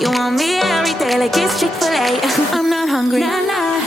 You want me every day like it's Chick Fil A. I'm not hungry, nah, nah.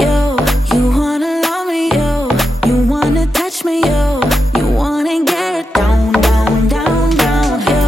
You, you wanna love me, you, you wanna touch me, you, you wanna get down, down, down, down. You,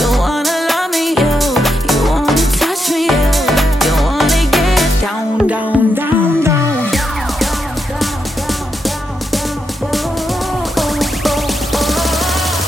you wanna love me, you, you wanna touch me, you, you wanna get down, down, down, down, down.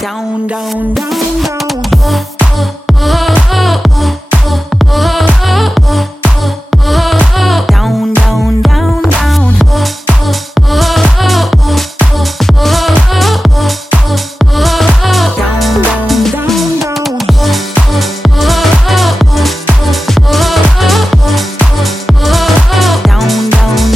Down, down, down.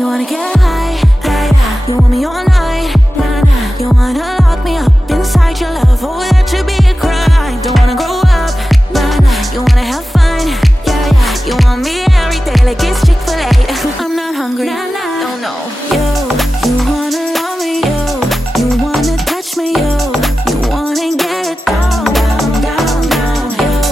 You wanna get high, yeah, yeah. You want me on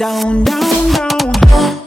down, down, down.